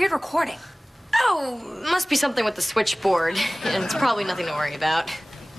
weird recording. Oh, must be something with the switchboard. And it's probably nothing to worry about.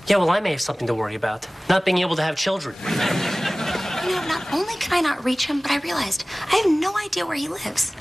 Yeah, well, I may have something to worry about. Not being able to have children. You know, not only can I not reach him, but I realized I have no idea where he lives.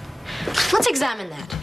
Let's examine that.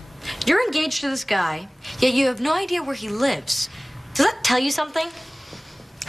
You're engaged to this guy, yet you have no idea where he lives. Does that tell you something?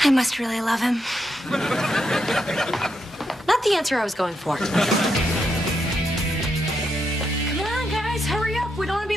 I must really love him. Not the answer I was going for.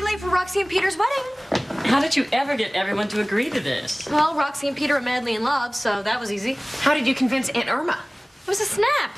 Be late for Roxie and Peter's wedding. How did you ever get everyone to agree to this? Well, Roxie and Peter are madly in love, so that was easy. How did you convince Aunt Irma? It was a snap.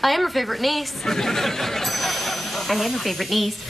I am her favorite niece. I am her favorite niece.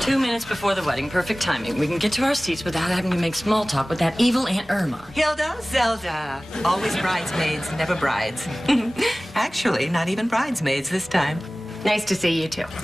Two minutes before the wedding, perfect timing. We can get to our seats without having to make small talk with that evil Aunt Irma. Hilda, Zelda. Always bridesmaids, never brides. Actually, not even bridesmaids this time. Nice to see you too.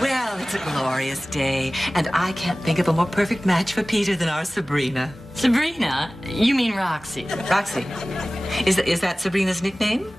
Well, it's a glorious day, and I can't think of a more perfect match for Peter than our Sabrina. Sabrina? You mean Roxie? Roxie. Is, is that Sabrina's nickname?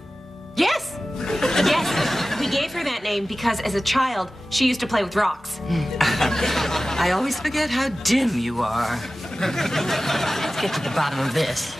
Yes. Yes. We gave her that name because as a child, she used to play with rocks. I always forget how dim you are. Let's get to the bottom of this.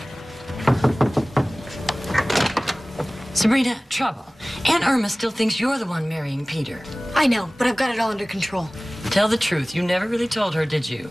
Sabrina, trouble. Aunt Irma still thinks you're the one marrying Peter. I know, but I've got it all under control. Tell the truth. You never really told her, did you?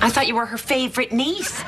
I thought you were her favorite niece.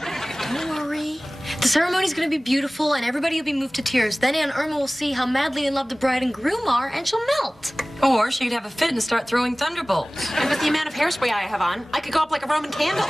Don't worry. The ceremony's gonna be beautiful and everybody will be moved to tears. Then Aunt Irma will see how madly in love the bride and groom are and she'll melt. Or she could have a fit and start throwing thunderbolts. And with the amount of hairspray I have on, I could go up like a Roman candle.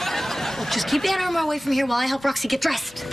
Look, just keep Aunt Irma away from here while I help Roxie get dressed.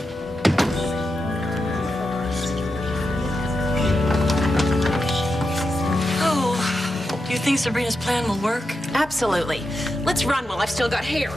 Think Sabrina's plan will work? Absolutely. Let's run while I've still got hair.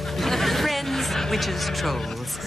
Friends, witches, trolls.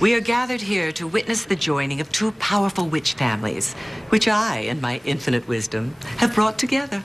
We are gathered here to witness the joining of two powerful witch families, which I, in my infinite wisdom, have brought together.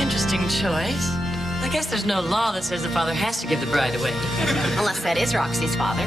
Interesting choice. I guess there's no law that says the father has to give the bride away. Unless that is Roxie's father.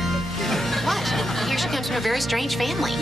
What? Here she comes from a very strange family.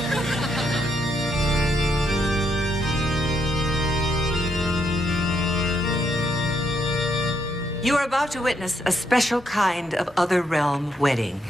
You are about to witness a special kind of other realm wedding.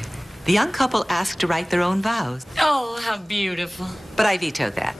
The young couple asked to write their own vows, Oh, how beautiful. but I vetoed that.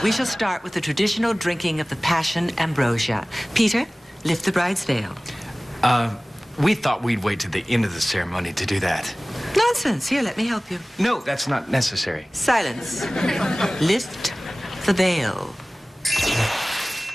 we shall start with the traditional drinking of the passion ambrosia. Peter, lift the bride's veil. Uh, we thought we'd wait to the end of the ceremony to do that. Nonsense. Here, let me help you. No, that's not necessary. Silence. Lift the veil.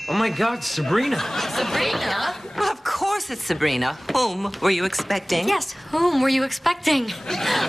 Oh my God, Sabrina. Sabrina? Well, of course it's Sabrina. Whom were you expecting? Yes, whom were you expecting?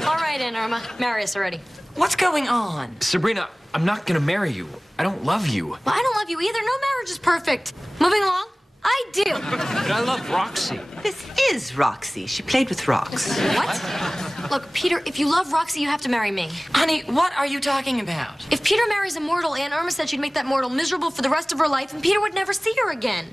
all right, Aunt Irma, marry us already. What's going on? Sabrina, I'm not gonna marry you. I don't love you. Well, I don't love you either. No marriage is perfect. Moving along. I do. But I love Roxie. This is Roxie. She played with rocks. What? Look, Peter, if you love Roxie, you have to marry me. Honey, what are you talking about? If Peter marries a mortal, Aunt Irma said she'd make that mortal miserable for the rest of her life, and Peter would never see her again.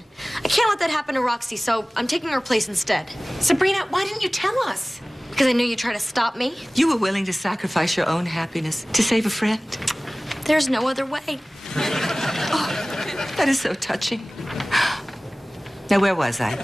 I can't let that happen to Roxie, so I'm taking her place instead. Sabrina, why didn't you tell us? Because I knew you'd try to stop me. You were willing to sacrifice your own happiness to save a friend. There's no other way. oh, That is so touching. Now, where was I?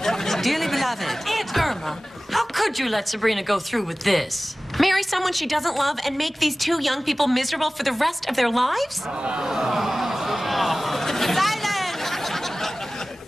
Dearly beloved, Aunt Irma, how could you let Sabrina go through with this? Marry someone she doesn't love and make these two young people miserable for the rest of their lives? silence!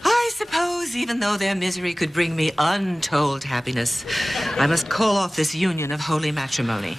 I suppose even though their misery could bring me untold happiness, I must call off this union of holy matrimony.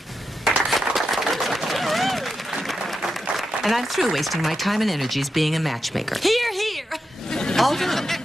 And I'm through wasting my time and energies being a matchmaker. Hear, hear. Alden,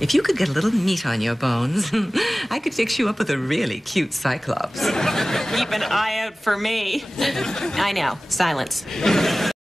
if you could get a little meat on your bones, I could fix you up with a really cute cyclops. Keep an eye out for me. I know. Silence.